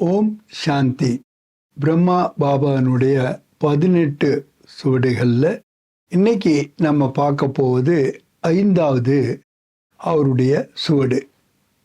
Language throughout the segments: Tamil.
ஓம் சாந்தி. பிரம்மா பாபானுடைய பதினெட்டு சுவடுகளில் இன்னைக்கு நம்ம பார்க்க போவது ஐந்தாவது அவருடைய சுவடு.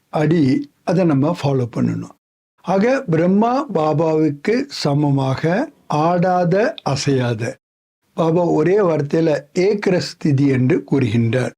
அடி அதை நம்ம ஃபாலோ பண்ணணும். ஆக பிரம்மா பாபாவுக்கு சமமாக ஆடாத அசையாத. பாபா ஒரே வார்த்தையில் ஏக்கரஸ்திதி என்று கூறுகின்றார்.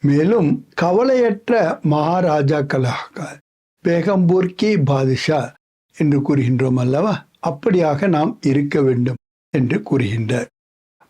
மேலும் கவலையற்ற மகாராஜாக்களாக பேகம்பூர் கி பாதுஷா என்று கூறுகின்றோம் அல்லவா அப்படியாக நாம் இருக்க வேண்டும் என்று கூறுகின்றார்.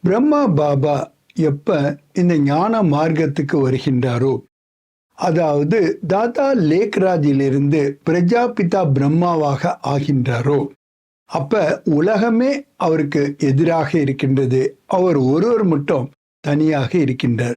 பிரம்மா பாபா எப்ப இந்த ஞான மார்க்கத்துக்கு வருகின்றாரோ அதாவது தாதா லேக்ராஜிலிருந்து பிரஜாபிதா பிரம்மாவாக ஆகின்றாரோ அப்ப உலகமே அவருக்கு எதிராக இருக்கின்றது. அவர் ஒருவர் மட்டும் தனியாக இருக்கின்றார்.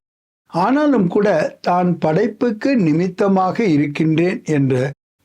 ஆனாலும் கூட தான் படைப்புக்கு நிமித்தமாக இருக்கின்றேன் என்ற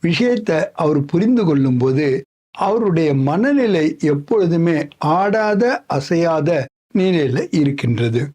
விஷயத்தை அவர் புரிந்து கொள்ளும்போது அவருடைய மனநிலை எப்பொழுதுமே ஆடாத அசையாத நிலையில் இருக்கின்றது.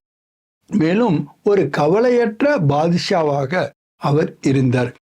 மேலும் ஒரு கவலையற்ற பாதிஷாவாக அவர் இருந்தார்.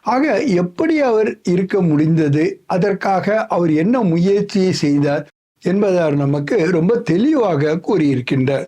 ஆக எப்படி அவர் இருக்க முடிந்தது? அதற்காக அவர் என்ன முயற்சியை செய்தார்? என்பதார் நமக்கு ரொம்ப தெளிவாக கூறியிருக்கின்றார்.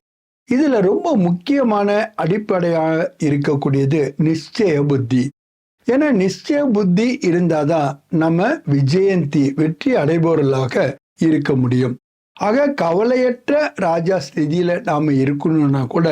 இதில் ரொம்ப முக்கியமான அடிப்படையாக இருக்கக்கூடியது நிச்சய புத்தி. ஏன்னா நிச்சய புத்தி இருந்தாதான் நம்ம விஜயந்தி வெற்றி அடைபவர்களாக இருக்க முடியும். ஆக கவலையற்ற ராஜா ஸ்திதியில நாம இருக்கணும்னா கூட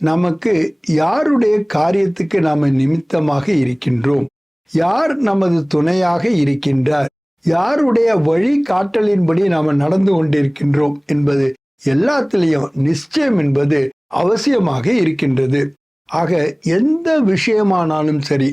நமக்கு யாருடைய காரியத்துக்கு நாம நிமித்தமாக இருக்கின்றோம்? யார் நமது துணையாக இருக்கின்றார்? யாருடைய வழி காட்டலின்படி நாம நடந்து கொண்டிருக்கின்றோம் என்பது எல்லாத்திலையும் நிச்சயம் என்பது அவசியமாக இருக்கின்றது. ஆக எந்த விஷயமானாலும் சரி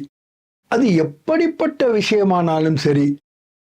அது எப்படிப்பட்ட விஷயமானாலும் சரி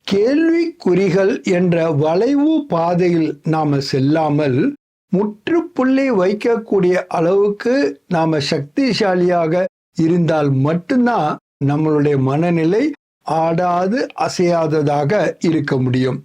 கேள்விக்குறிகள் என்ற வளைவு பாதையில் நாம செல்லாமல் முற்றுப்புள்ளி வைக்கக்கூடிய அளவுக்கு நாம சக்திசாலியாக இருந்தால் மட்டும்தான் நம்மளுடைய மனநிலை ஆடாது அசையாததாக இருக்க முடியும்.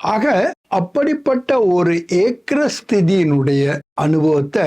ஆக அப்படிப்பட்ட ஒரு ஏக்கரஸ்திதியினுடைய அனுபவத்தை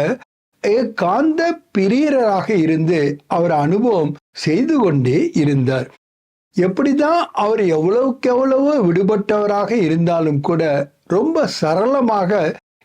காந்த பிரியராக இருந்து அவர் அனுபவம் செய்து கொண்டே இருந்தார். எப்படிதான் அவர் எவ்வளவுக்கு எவ்வளவு விடுபட்டவராக இருந்தாலும் கூட ரொம்ப சரளமாக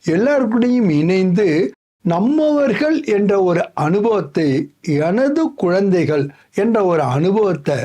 எல்லாருக்கூடையும் இணைந்து நம்மவர்கள் என்ற ஒரு அனுபவத்தை எனது குழந்தைகள் என்ற ஒரு அனுபவத்தை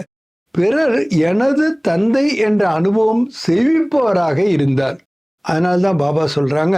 பிறர் எனது தந்தை என்ற அனுபவம் செய்விப்பவராக இருந்தார். அதனால்தான் பாபா சொல்றாங்க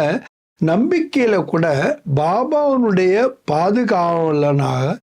நம்பிக்கையில கூட பாபாவனுடைய பாதுகாவலனாக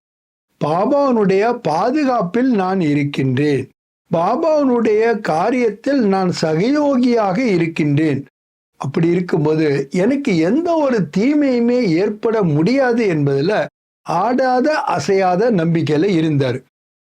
பாபாவனுடைய பாதுகாப்பில் நான் இருக்கின்றேன். பாபாவனுடைய காரியத்தில் நான் சகயோகியாக இருக்கின்றேன். அப்படி இருக்கும்போது எனக்கு எந்த ஒரு தீமையுமே ஏற்பட முடியாது என்பதில் ஆடாத அசையாத நம்பிக்கையில் இருந்தார்.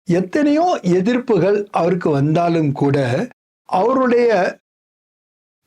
எத்தனையோ எதிர்ப்புகள் அவருக்கு வந்தாலும் கூட அவருடைய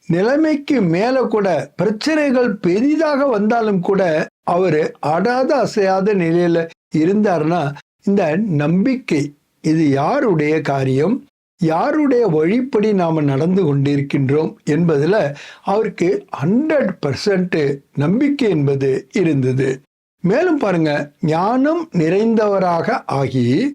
நிலைமைக்கு மேல கூட பிரச்சனைகள் பெரிதாக வந்தாலும் கூட அவரு அடாத அசையாத நிலையில இருந்தார்னா இந்த நம்பிக்கை இது யாருடைய காரியம்? யாருடைய வழிப்படி நாம் நடந்து கொண்டிருக்கின்றோம் என்பதில் அவருக்கு ஹண்ட்ரட் பர்சன்ட் நம்பிக்கை என்பது இருந்தது. மேலும் பாருங்க ஞானம் நிறைந்தவராக ஆகி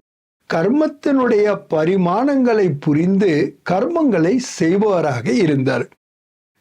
கர்மத்தினுடைய பரிமாணங்களை புரிந்து கர்மங்களை செய்பவராக இருந்தார்.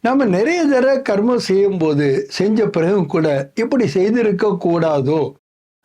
நம்ம நிறைய தடவை கர்மம் செய்யும் போது செஞ்ச பிறகு கூட இப்படி செய்திருக்க கூடாதோ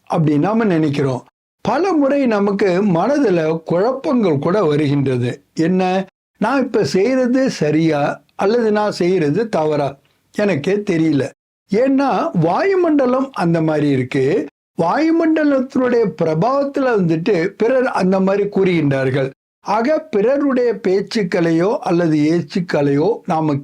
அப்படி நாம நினைக்கிறோம். பல முறை நமக்கு மனதில் குழப்பங்கள் கூட வருகின்றது. என்ன? நான் இப்ப செய்யறது சரியா? அல்லது நான் செய்யறது தவறா? எனக்கே தெரியல. ஏன்னா வாயுமண்டலம் அந்த மாதிரி இருக்கு. வாயுமண்டலத்தினுடைய பிரபாவத்துல வந்துட்டு பிறர் அந்த மாதிரி கூறுகின்றார்கள். ஆக பிறருடைய பேச்சுக்களையோ அல்லது ஏச்சுக்களையோ நாம்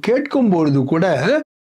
கேட்கும் பொழுது கூட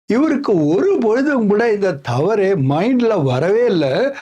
இவருக்கு ஒரு பொழுதும் கூட இந்த தவறு மைண்டில் வரவே இல்லை.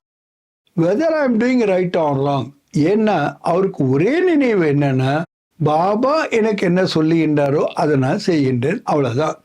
வெதர் ஐம் டூயிங் ரைட் ஆன்லாம் ஏன்னா அவருக்கு ஒரே நினைவு என்னன்னா பாபா எனக்கு என்ன சொல்லுகின்றாரோ அதை நான் செய்கின்றேன் அவ்வளோதான்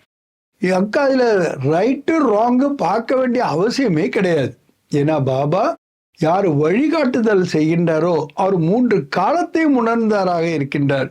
அக்கா அதில் ரைட்டு ராங்கு பார்க்க வேண்டிய அவசியமே கிடையாது. ஏன்னா பாபா யார் வழிகாட்டுதல் செய்கின்றாரோ அவர் மூன்று காலத்தையும் உணர்ந்தாராக இருக்கின்றார்.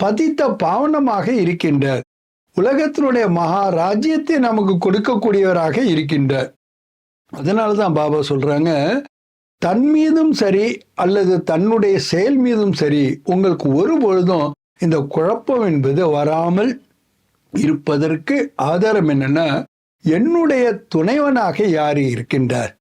பதித்த பாவனமாக இருக்கின்றார். உலகத்தினுடைய மகா ராஜ்யத்தை நமக்கு கொடுக்கக்கூடியவராக இருக்கின்றார். அதனால தான் பாபா சொல்றாங்க தன் மீதும் சரி அல்லது தன்னுடைய செயல் மீதும் சரி உங்களுக்கு ஒரு பொழுதும் இந்த குழப்பம் என்பது வராமல் இருப்பதற்கு ஆதாரம் என்னன்னா என்னுடைய துணைவனாக யார் இருக்கின்றார்?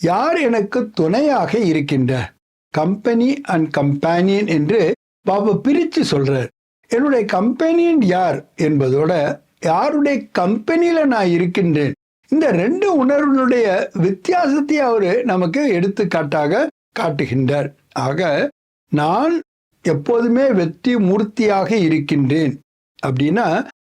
யார் எனக்கு துணையாக இருக்கின்றார் கம்பெனி அண்ட் கம்பேனியன் என்று பாபா பிரித்து சொல்றார். என்னுடைய கம்பெனியன் யார் என்பதோட யாருடைய கம்பெனியில நான் இருக்கின்றேன்? இந்த ரெண்டு உணர்வுடைய வித்தியாசத்தை அவர் நமக்கு எடுத்துக்காட்டாக காட்டுகின்றார். ஆக நான் எப்போதுமே வெற்றி மூர்த்தியாக இருக்கின்றேன். அப்படின்னா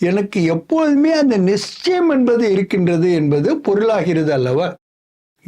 எனக்கு எப்போதுமே அந்த நிச்சயம் என்பது இருக்கின்றது என்பது பொருளாகிறது அல்லவா?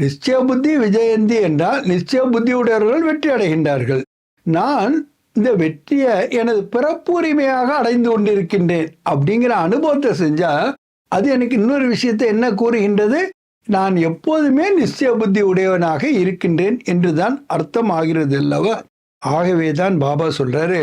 நிச்சய புத்தி விஜயந்தி என்றால் நிச்சய புத்தி உடையவர்கள் வெற்றி அடைகின்றார்கள். நான் இந்த வெற்றியை எனது பிறப்பு உரிமையாக அடைந்து கொண்டிருக்கின்றேன் அப்படிங்கிற அனுபவத்தை செஞ்சால் அது எனக்கு இன்னொரு விஷயத்தை என்ன கூறுகின்றது? நான் எப்போதுமே நிச்சய புத்தி உடையவனாக இருக்கின்றேன் என்றுதான் அர்த்தம் ஆகிறது அல்லவா? ஆகவே தான் பாபா சொல்றாரு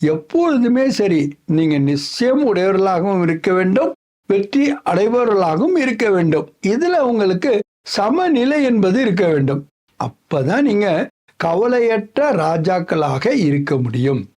எப்பொழுதுமே சரி நீங்க நிச்சயம் உடையவர்களாகவும் இருக்க வேண்டும் வெற்றி அடைபவர்களாகவும் இருக்க வேண்டும். இதுல உங்களுக்கு சமநிலை என்பது இருக்க வேண்டும். அப்பதான் நீங்க கவலையற்ற ராஜாக்களாக இருக்க முடியும்.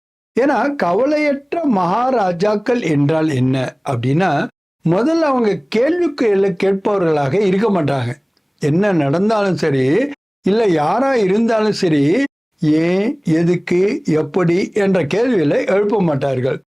ஏன்னா கவலையற்ற மகாராஜாக்கள் என்றால் என்ன? அப்படின்னா முதல்ல அவங்க கேள்விக்கு கேட்பவர்களாக இருக்க மாட்டாங்க. என்ன நடந்தாலும் சரி இல்லை யாரா இருந்தாலும் சரி ஏன் எதுக்கு எப்படி என்ற கேள்வியில எழுப்ப மாட்டார்கள்.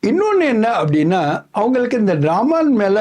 இன்னொன்று என்ன அப்படின்னா அவங்களுக்கு இந்த டிராமான் மேலே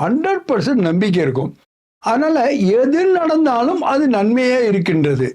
ஹண்ட்ரட் பர்சன்ட் நம்பிக்கை இருக்கும். அதனால் எது நடந்தாலும் அது நன்மையே இருக்கின்றது.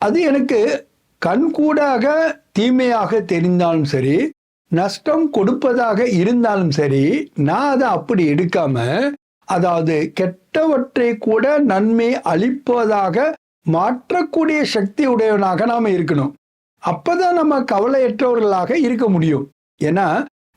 அது எனக்கு கண்கூடாக தீமையாக தெரிந்தாலும் சரி நஷ்டம் கொடுப்பதாக இருந்தாலும் சரி நான் அதை அப்படி எடுக்காம அதாவது கெட்டவற்றை கூட நன்மை அளிப்பதாக மாற்றக்கூடிய சக்தி உடையவனாக நாம் இருக்கணும். அப்பதான் நம்ம கவலையற்றவர்களாக இருக்க முடியும். ஏன்னா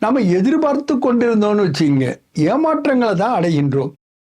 நம்ம எதிர்பார்த்து கொண்டிருந்தோம்னு வச்சுங்க ஏமாற்றங்களை தான் அடைகின்றோம்.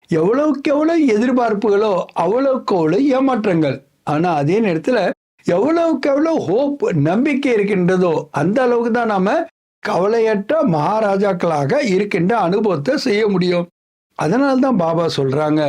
எவ்வளவுக்கு எவ்வளவு எதிர்பார்ப்புகளோ அவ்வளவுக்கு அவ்வளவு ஏமாற்றங்கள். ஆனா அதே நேரத்துல எவ்வளவுக்கு எவ்வளவு ஹோப் நம்பிக்கை இருக்கின்றதோ அந்த அளவுக்கு தான் நாம கவலையற்ற மகாராஜாக்களாக இருக்கின்ற அனுபவத்தை செய்ய முடியும். அதனால்தான் பாபா சொல்றாங்க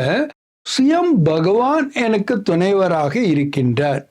சுயம் பகவான் எனக்கு துணைவராக இருக்கின்றார்.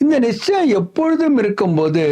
இந்த நிச்சயம் எப்பொழுதும் இருக்கும்போது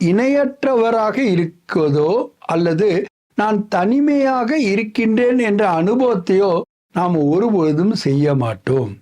இணையற்றவராக இருக்கதோ அல்லது நான் தனிமையாக இருக்கின்றேன் என்ற அனுபவத்தையோ நாம் ஒருபொழுதும் செய்ய மாட்டோம்.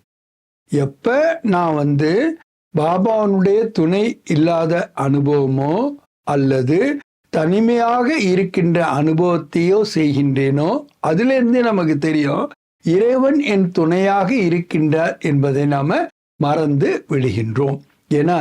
எப்ப நான் வந்து பாபாவனுடைய துணை இல்லாத அனுபவமோ அல்லது தனிமையாக இருக்கின்ற அனுபவத்தையோ செய்கின்றேனோ அதிலிருந்து நமக்கு தெரியும் இறைவன் என் துணையாக இருக்கின்றார் என்பதை நாம மறந்து விடுகின்றோம். ஏன்னா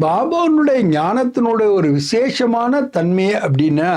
பாபாவனுடைய ஞானத்தினுடைய ஒரு விசேஷமான தன்மையை அப்படின்னா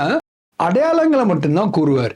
அடையாளங்களை மட்டும்தான் கூறுவார்.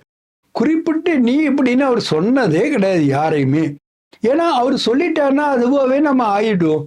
குறிப்பிட்டு நீ இப்படின்னு அவர் சொன்னதே கிடையாது யாரையுமே. ஏன்னா அவர் சொல்லிட்டாருன்னா அதுவாகவே நம்ம ஆயிடுவோம்.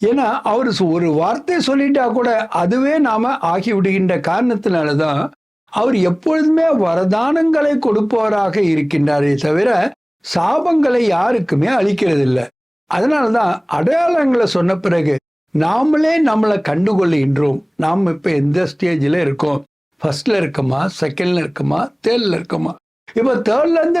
ஏன்னா அவர் ஒரு வார்த்தை சொல்லிட்டா கூட அதுவே நாம ஆகி விடுகின்ற காரணத்தினாலதான் அவர் எப்பொழுதுமே வரதானங்களை கொடுப்பவராக இருக்கின்றாரே தவிர சாபங்களை யாருக்குமே அளிக்கிறது இல்லை அதனாலதான் அடையாளங்களை சொன்ன பிறகு நாமளே நம்மளை கண்டுகொள்கின்றோம். நாம் இப்போ எந்த ஸ்டேஜில் இருக்கோம்? ஃபர்ஸ்ட்ல இருக்கோமா? செகண்ட்ல இருக்கோமா? தேர்ல இருக்கோமா? இப்போ தேர்ட்லேருந்து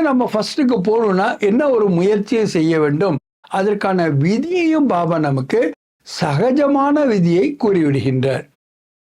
நம்ம ஃபர்ஸ்ட்டுக்கு போகணும்னா என்ன ஒரு முயற்சியை செய்ய வேண்டும்? அதற்கான விதியையும் பாபா நமக்கு சகஜமான விதியை கூறிவிடுகின்றார்.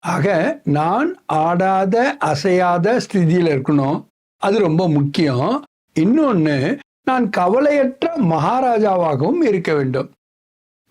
ஆக நான் ஆடாத அசையாத ஸ்திதியில் இருக்கணும். அது ரொம்ப முக்கியம். இன்னொன்று நான் கவலையற்ற மகாராஜாவாகவும் இருக்க வேண்டும்.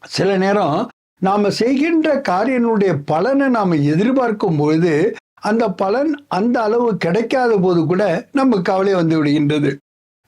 சில நேரம் நாம் செய்கின்ற காரியனுடைய பலனை நாம் எதிர்பார்க்கும் பொழுது அந்த பலன் அந்த அளவு கிடைக்காத போது கூட நம்ம கவலை வந்து விடுகின்றது.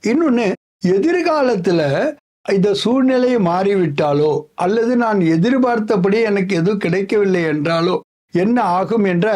இன்னொன்று எதிர்காலத்தில் இந்த சூழ்நிலை மாறிவிட்டாலோ அல்லது நான் எதிர்பார்த்தபடி எனக்கு எதுவும் கிடைக்கவில்லை என்றாலோ என்ன ஆகும் என்ற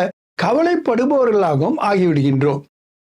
கவலைப்படுபவர்களாகவும் ஆகிவிடுகின்றோம்.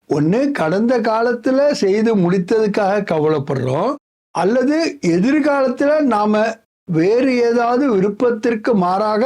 ஒன்று கடந்த காலத்தில் செய்து முடித்ததுக்காக கவலைப்படுறோம் அல்லது எதிர்காலத்தில் நாம் வேறு ஏதாவது விருப்பத்திற்கு மாறாக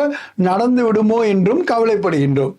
நடந்து விடுமோ என்றும் கவலைப்படுகின்றோம்.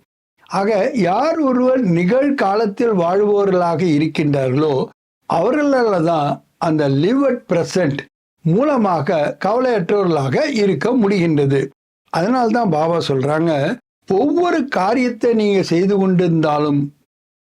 ஆக யார் ஒருவர் நிகழ்காலத்தில் வாழ்பவர்களாக இருக்கின்றார்களோ அவர்களால் தான் அந்த லிவ் அட் பிரசன்ட் மூலமாக கவலையற்றவர்களாக இருக்க முடிகின்றது. அதனால்தான் பாபா சொல்றாங்க ஒவ்வொரு காரியத்தை நீங்க செய்து கொண்டிருந்தாலும்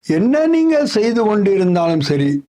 என்ன நீங்க செய்து கொண்டிருந்தாலும் சரி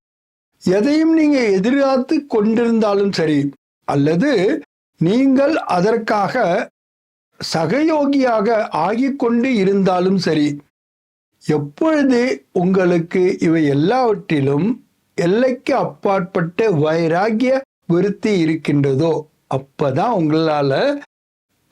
எதையும் நீங்க எதிர்பார்த்து கொண்டிருந்தாலும் சரி அல்லது நீங்கள் அதற்காக சகயோகியாக ஆகிக்கொண்டு இருந்தாலும் சரி எப்பொழுது உங்களுக்கு இவை எல்லாவற்றிலும் எல்லைக்கு அப்பாற்பட்ட வைராகிய விருத்தி இருக்கின்றதோ அப்பதான் உங்களால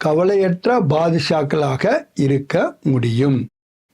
கவலையற்ற பாதுஷாக்களாக இருக்க முடியும்.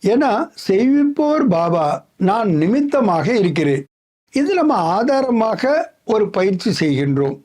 ஏன்னா செய்விப்போர் பாபா நான் நிமித்தமாக இருக்கிறேன். இது நம்ம ஆதாரமாக ஒரு பயிற்சி செய்கின்றோம்.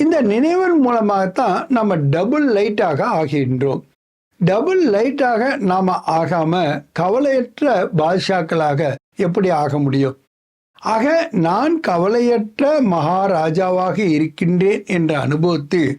இந்த நினைவின் மூலமாகத்தான் நம்ம டபுள் லைட்டாக ஆகின்றோம். டபுள் லைட்டாக நாம் ஆகாம கவலையற்ற பாதுஷாக்களாக எப்படி ஆக முடியும்? ஆக நான் கவலையற்ற மகாராஜாவாக இருக்கின்றேன் என்ற அனுபவத்தில்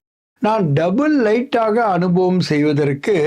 நான் டபுள் லைட்டாக அனுபவம் செய்வதற்கு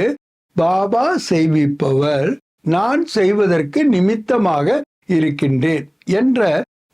பாபா செய்விப்பவர் நான் செய்வதற்கு நிமித்தமாக இருக்கின்றேன் என்ற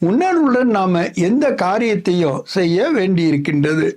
உணர்வுடன் நாம எந்த காரியத்தையும் செய்ய வேண்டியிருக்கின்றது.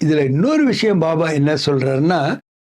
இதுல இன்னொரு விஷயம் பாபா என்ன சொல்றாருன்னா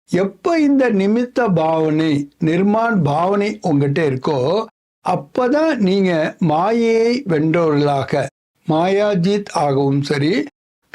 எப்ப இந்த நிமித்த பாவனை நிர்மான் பாவனை உங்ககிட்ட இருக்கோ அப்பதான் நீங்க மாயையை வென்றவர்களாக மாயாஜீத் ஆகவும் சரி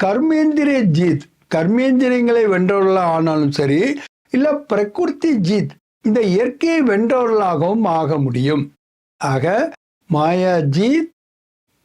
கர்மேந்திரிய ஜீத் கர்மேந்திரியங்களை வென்றவர்களாக ஆனாலும் சரி இல்ல பிரகிருதி ஜீத் இந்த இயற்கையை வென்றவர்களாகவும் ஆக முடியும். ஆக மாயாஜீத்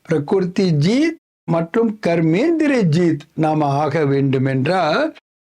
பிரகிருதி ஜீத் மற்றும் கர்மேந்திர ஜீத் நாம் ஆக வேண்டும் என்றால்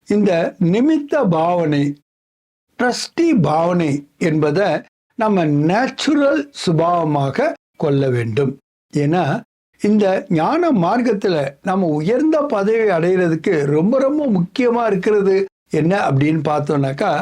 இந்த நிமித்த பாவனை ட்ரஸ்டி பாவனை என்பதை நம்ம நேச்சுரல் சுபாவமாக கொள்ள வேண்டும். ஏன்னா இந்த ஞான மார்க்கத்தில் நம்ம உயர்ந்த பதவி அடைகிறதுக்கு ரொம்ப ரொம்ப முக்கியமாக இருக்கிறது என்ன அப்படின்னு பார்த்தோம்னாக்கா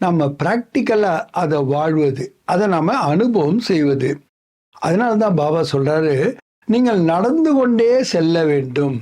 நம்ம ப்ராக்டிக்கலாக அதை வாழ்வது அதை நம்ம அனுபவம் செய்வது. அதனால தான் பாபா சொல்கிறாரு நீங்கள் நடந்து கொண்டே செல்ல வேண்டும்.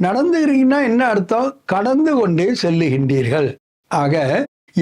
நடந்துகிறீங்கன்னா என்ன அர்த்தம்? கடந்து கொண்டே செல்லுகின்றீர்கள். ஆக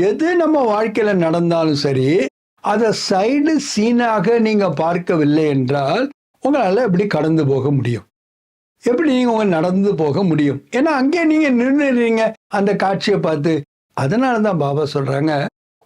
எது நம்ம வாழ்க்கையில நடந்தாலும் சரி அதை சைடு சீனாக நீங்க பார்க்கவில்லை என்றால் உங்களால் எப்படி கடந்து போக முடியும்? எப்படி நீங்க உங்க நடந்து போக முடியும்? ஏன்னா அங்கே நீங்க நின்றுறீங்க அந்த காட்சியை பார்த்து. அதனால தான் பாபா சொல்றாங்க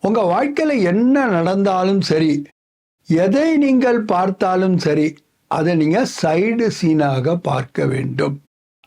உங்க வாழ்க்கையில என்ன நடந்தாலும் சரி எதை நீங்கள் பார்த்தாலும் சரி அதை நீங்கள் சைடு சீனாக பார்க்க வேண்டும்.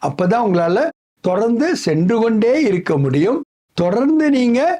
அப்பதான் உங்களால் தொடர்ந்து சென்று கொண்டே இருக்க முடியும். தொடர்ந்து நீங்கள்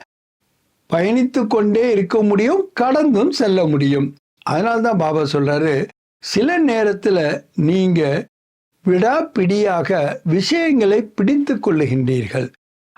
பயணித்து கொண்டே இருக்க முடியும். கடந்தும் செல்ல முடியும். அதனால தான் பாபா சொல்றாரு சில நேரத்தில் நீங்க விடாப்பிடியாக விஷயங்களை பிடித்து கொள்ளுகின்றீர்கள்.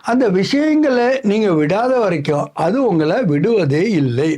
அந்த விஷயங்களை நீங்கள் விடாத வரைக்கும் அது உங்களை விடுவதே இல்லை.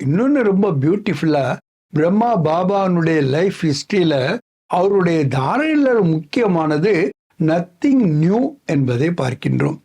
இன்னொன்று ரொம்ப பியூட்டிஃபுல்லாக பிரம்மா பாபானுடைய லைஃப் ஹிஸ்டரியில அவருடைய தாரணையில் முக்கியமானது நத்திங் நியூ என்பதை பார்க்கின்றோம்.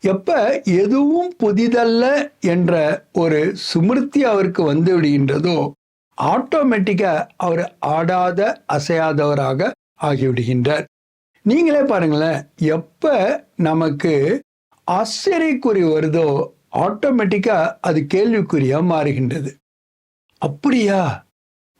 எப்ப எதுவும் புதிதல்ல என்ற ஒரு சுமிருத்தி அவருக்கு வந்து விடுகின்றதோ ஆட்டோமேட்டிக்கா அவர் ஆடாத அசையாதவராக ஆகிவிடுகின்றார். நீங்களே பாருங்களேன் எப்ப நமக்கு ஆச்சரியக்குறி வருதோ ஆட்டோமேட்டிக்கா அது கேள்விக்குறியா மாறுகின்றது. அப்படியா?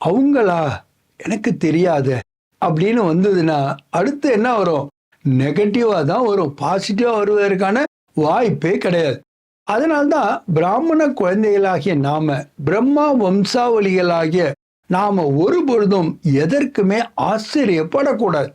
அவங்களா? எனக்கு தெரியாது. அப்படின்னு வந்ததுன்னா அடுத்து என்ன வரும்? நெகட்டிவா தான் வரும். பாசிட்டிவா வருவதற்கான வாய்ப்பே கிடையாது. அதனால்தான் பிராமண குழந்தைகளாகிய நாம பிரம்மா வம்சாவளிகளாகிய நாம ஒரு பொழுதும் எதற்குமே ஆச்சரியப்படக்கூடாது.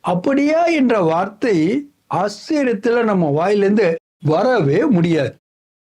அப்படியா என்ற வார்த்தை ஆச்சரியத்துல நம்ம வாயிலிருந்து வரவே முடியாது.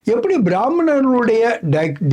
எப்படி பிராமணர்களுடைய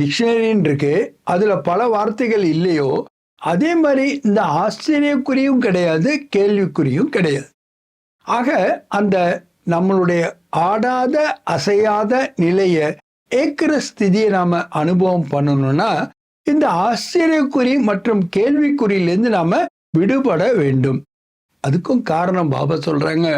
டிக்ஷனரின்னு இருக்கு அதுல பல வார்த்தைகள் இல்லையோ அதே மாதிரி இந்த ஆச்சரியக்குறியும் கிடையாது கேள்விக்குறியும் கிடையாது. ஆக அந்த நம்மளுடைய ஆடாத அசையாத நிலைய ஏக்கிற ஸ்திதியை நாம அனுபவம் பண்ணணும்னா இந்த ஆச்சரியக்குறி மற்றும் கேள்விக்குறியிலிருந்து நாம விடுபட வேண்டும். அதுக்கும் காரணம் பாபா சொல்றாங்க.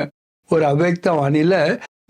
ஒரு அவ்வக்த வானில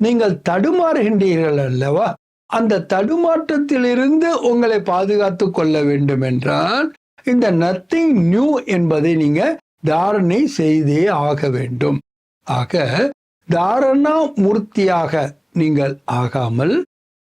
நீங்கள் தடுமாறுகின்றீர்கள் அல்லவா? அந்த தடுமாற்றத்திலிருந்து உங்களை பாதுகாத்து கொள்ள வேண்டும் என்றால் இந்த நத்திங் நியூ என்பதை நீங்க தாரணை செய்தே ஆக வேண்டும். ஆக தாரணா மூர்த்தியாக நீங்கள் ஆகாமல்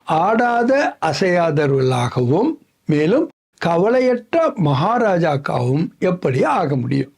ஆடாத அசையாதவர்களாகவும் மேலும் கவலையற்ற மகாராஜாக்காகவும் எப்படி ஆக முடியும்?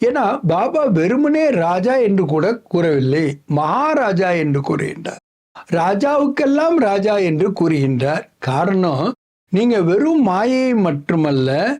ஏன்னா பாபா வெறுமனே ராஜா என்று கூட கூறவில்லை மகாராஜா என்று கூறுகின்றார். ராஜாவுக்கெல்லாம் ராஜா என்று கூறுகின்றார். காரணம் நீங்க வெறும் மாயையை மட்டுமல்ல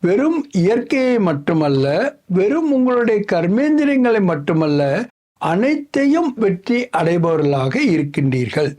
வெறும் இயற்கையை மட்டுமல்ல வெறும் உங்களுடைய கர்மேந்திரியங்களை மட்டுமல்ல அனைத்தையும் வெற்றி அடைபவர்களாக இருக்கின்றீர்கள்.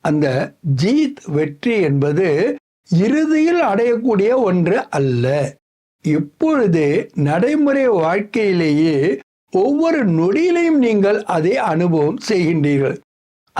அந்த ஜீத் வெற்றி என்பது இறுதியில் அடையக்கூடிய ஒன்று அல்ல. இப்பொழுது நடைமுறை வாழ்க்கையிலேயே ஒவ்வொரு நொடியிலையும் நீங்கள் அதை அனுபவம் செய்கின்றீர்கள்.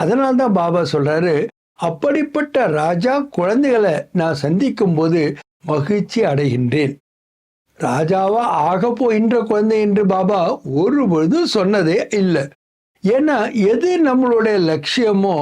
அதனால்தான் பாபா சொல்றாரு அப்படிப்பட்ட ராஜா குழந்தைகளை நான் சந்திக்கும் போது மகிழ்ச்சி அடைகின்றேன். ராஜாவா ஆக போகின்ற குழந்தை என்று பாபா ஒரு பொழுதும் சொன்னதே இல்லை. ஏன்னா எது நம்மளுடைய லட்சியமோ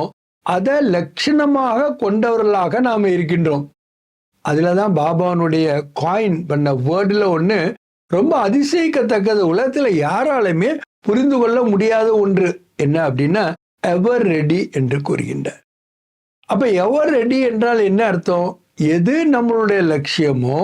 அதை லட்சணமாக கொண்டவர்களாக நாம் இருக்கின்றோம். அதில் தான் பாபானுடைய காயின் பண்ண வேர்டில் ஒன்று ரொம்ப அதிசயிக்கத்தக்கது உலகத்தில் யாராலுமே புரிந்து கொள்ள முடியாத ஒன்று. என்ன அப்படின்னா எவர் ரெடி என்று கூறுகின்றார். அப்ப எவர் ரெடி என்றால் என்ன அர்த்தம்? எது நம்மளுடைய லட்சியமோ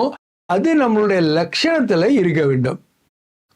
அது நம்மளுடைய லட்சணத்துல இருக்க வேண்டும்.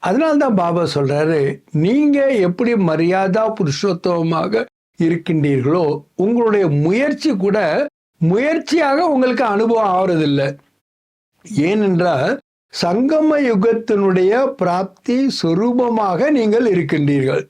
அதனால்தான் பாபா சொல்றாரு நீங்க எப்படி மரியாதா புருஷோத்தவமாக இருக்கின்றீர்களோ உங்களுடைய முயற்சி கூட முயற்சியாக உங்களுக்கு அனுபவம் ஆவறதில்லை. ஏனென்றால் சங்கம யுகத்தினுடைய பிராப்தி சொரூபமாக நீங்கள் இருக்கின்றீர்கள்.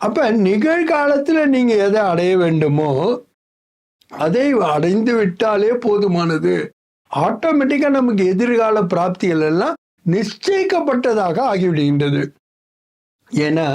அப்போ நிகழ்காலத்தில் நீங்கள் எதை அடைய வேண்டுமோ அதை அடைந்து விட்டாலே போதுமானது. ஆட்டோமேட்டிக்காக நமக்கு எதிர்கால பிராப்திகள் எல்லாம் நிச்சயிக்கப்பட்டதாக ஆகிவிடுகின்றது. ஏன்னா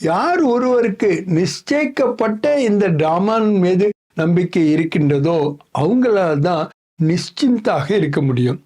யார் ஒருவருக்கு நிச்சயிக்கப்பட்ட இந்த டாமான் மீது நம்பிக்கை இருக்கின்றதோ அவங்களால தான் நிச்சிந்தாக இருக்க முடியும்.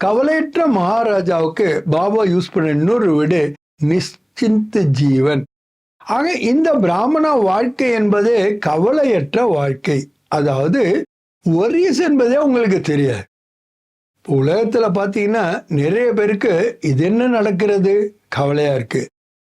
கவலையற்ற மகாராஜாவுக்கு பாபா யூஸ் பண்ண இன்னொரு வீடு நிச்சிந்த ஜீவன். ஆக இந்த பிராமண வாழ்க்கை என்பது கவலையற்ற வாழ்க்கை. அதாவது ஒரிஸ் என்பதே உங்களுக்கு தெரியாது. உலகத்தில் பார்த்தீங்கன்னா நிறைய பேருக்கு இது என்ன நடக்கிறது? கவலையா இருக்கு.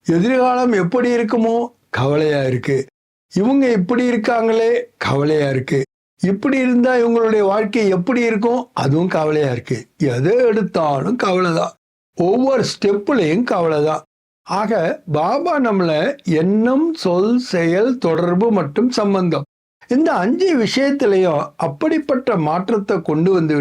எதிர்காலம் எப்படி இருக்குமோ? கவலையா இருக்கு. இவங்க இப்படி இருக்காங்களே? கவலையா இருக்கு. இப்படி இருந்தா இவங்களுடைய வாழ்க்கை எப்படி இருக்கும்? அதுவும் கவலையா இருக்கு. எதை எடுத்தாலும் கவலைதான். ஒவ்வொரு ஸ்டெப்லையும் கவலைதான். ஆக பாபா நம்மளை எண்ணம் சொல் செயல் தொடர்பு மற்றும் சம்பந்தம் இந்த அஞ்சு விஷயத்திலையும் அப்படிப்பட்ட மாற்றத்தை கொண்டு வந்து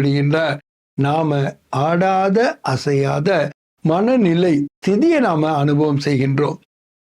விடுகின்ற நாம ஆடாத அசையாத மனநிலை திதியை நாம அனுபவம் செய்கின்றோம்.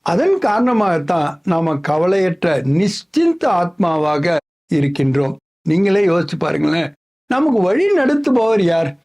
அதன் காரணமாகத்தான் நாம கவலையற்ற நிச்சிந்த ஆத்மாவாக இருக்கின்றோம். நீங்களே யோசிச்சு பாருங்களேன். நமக்கு வழி நடத்துபவர் யார்?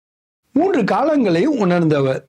மூன்று காலங்களையும் உணர்ந்தவர்.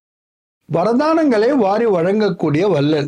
வரதானங்களை வாரி வழங்கக்கூடிய வல்லல்.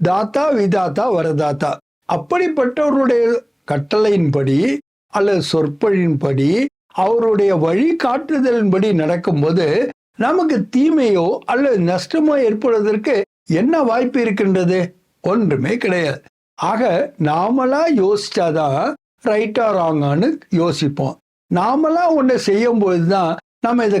தாத்தா விதாத்தா வரதாத்தா. அப்படிப்பட்டவருடைய கட்டளையின்படி அல்லது சொற்பொழின்படி அவருடைய வழிகாட்டுதலின்படி நடக்கும்போது நமக்கு தீமையோ அல்லது நஷ்டமோ ஏற்படுவதற்கு என்ன வாய்ப்பு இருக்கின்றது? ஒன்றுமே கிடையாது. ஆக நாமளா யோசிச்சாதான் ரைட்டா ராங்கான்னு யோசிப்போம். நாமளா ஒன்று செய்யும் பொழுதுதான் நம்ம இதை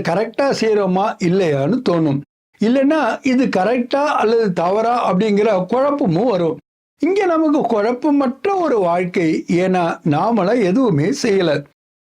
கரெக்டாக செய்கிறோமா இல்லையான்னு தோணும். இல்லைன்னா இது கரெக்டா அல்லது தவறா அப்படிங்கிற குழப்பமும் வரும். இங்க நமக்கு குழப்பமற்ற ஒரு வாழ்க்கை. ஏன்னா நாமள எதுவுமே செய்யல.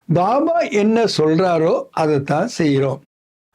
பாபா என்ன சொல்றாரோ அதைத்தான் செய்யறோம்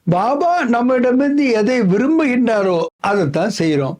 பாபா நம்மிடமிருந்து எதை விரும்புகின்றாரோ அதைத்தான் செய்யறோம்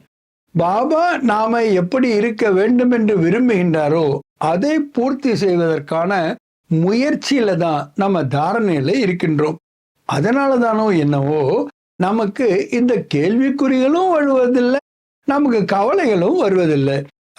பாபா நாம எப்படி இருக்க வேண்டும் என்று விரும்புகின்றாரோ அதை பூர்த்தி செய்வதற்கான முயற்சியில தான் நம்ம தாரணையில இருக்கின்றோம். அதனால தானோ என்னவோ நமக்கு இந்த கேள்விக்குறிகளும் வருவதில்லை நமக்கு கவலைகளும் வருவதில்லை.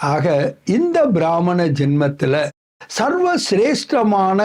ஆக இந்த பிராமண ஜென்மத்தில் சர்வ சிரேஷ்டமான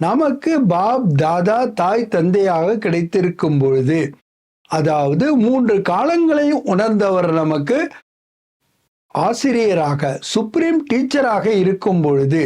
நமக்கு பாப் தாதா தாய் தந்தையாக கிடைத்திருக்கும் பொழுது அதாவது மூன்று காலங்களையும் உணர்ந்தவர் நமக்கு ஆசிரியராக சுப்ரீம் டீச்சராக இருக்கும் பொழுது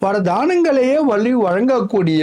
வரதானங்களையே வழி வழங்கக்கூடிய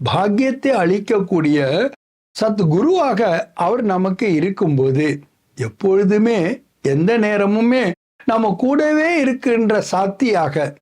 பாக்கியத்தை அளிக்கக்கூடிய சத் குருவாக அவர் நமக்கு இருக்கும்போது எப்பொழுதுமே எந்த நேரமுமே நம்ம கூடவே இருக்கின்ற சாத்தியாக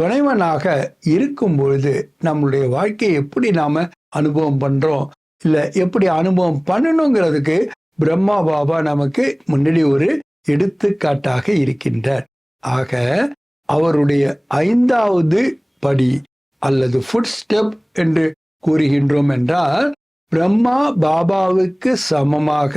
துணைவனாக இருக்கும் பொழுது நம்மளுடைய வாழ்க்கையை எப்படி நாம அனுபவம் பண்றோம் இல்ல எப்படி அனுபவம் பண்ணணுங்கிறதுக்கு பிரம்மா பாபா நமக்கு முன்னாடி ஒரு எடுத்துக்காட்டாக இருக்கின்றார். ஆக அவருடைய ஐந்தாவது படி அல்லது ஃபுட் ஸ்டெப் என்று கூறுகின்றோம் என்றால் பிரம்மா பாபாவுக்கு சமமாக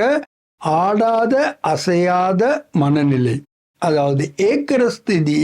ஆடாத அசையாத மனநிலை. அதாவது ஏக்கரஸ்திதி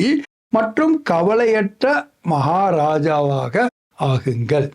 மற்றும் கவலையற்ற மகாராஜாவாக ஆகுங்கள்.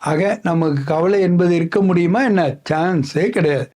ஆக நமக்கு கவலை என்பது இருக்க முடியுமா என்ன? சான்ஸே கிடையாது.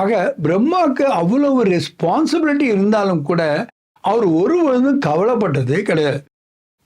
ஆக பிரம்மாவுக்கு அவ்வளவு ரெஸ்பான்சிபிலிட்டி இருந்தாலும் கூட அவர் ஒருவரும் கவலைப்பட்டதே கிடையாது.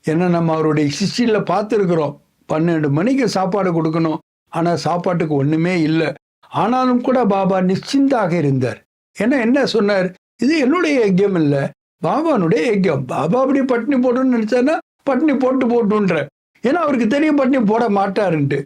ஏன்னா நம்ம அவருடைய ஹிஸ்டரியில் பார்த்துருக்குறோம். பன்னெண்டு மணிக்கு சாப்பாடு கொடுக்கணும். ஆனால் சாப்பாட்டுக்கு ஒன்றுமே இல்லை. ஆனாலும் கூட பாபா நிச்சிந்தாக இருந்தார். ஏன்னா என்ன சொன்னார்? இது என்னுடைய யஜ்யம் இல்லை. பாபானுடைய யஜ்யம். பாபா அப்படி பட்டினி போடணும்னு நினச்சான்னா பட்டினி போட்டு போட்டுன்ற ஏன்னா அவருக்கு தெரியும் பட்டினி போட மாட்டாருன்ட்டு.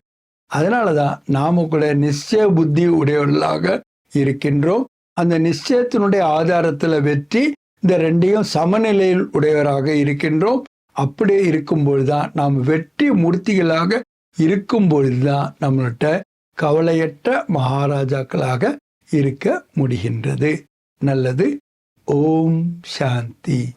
அதனாலதான் நாம கூட நிச்சய புத்தி உடையவர்களாக இருக்கின்றோம். அந்த நிச்சயத்தினுடைய ஆதாரத்தில் வெற்றி இந்த ரெண்டையும் சமநிலையில் உடையவராக இருக்கின்றோம். அப்படியே இருக்கும்பொழுதுதான் நாம் வெற்றி மூர்த்திகளாக இருக்கும் பொழுதுதான் நம்மள்கிட்ட கவலையற்ற மகாராஜாக்களாக இருக்க முடிகின்றது. நல்லது. ஓம் சாந்தி.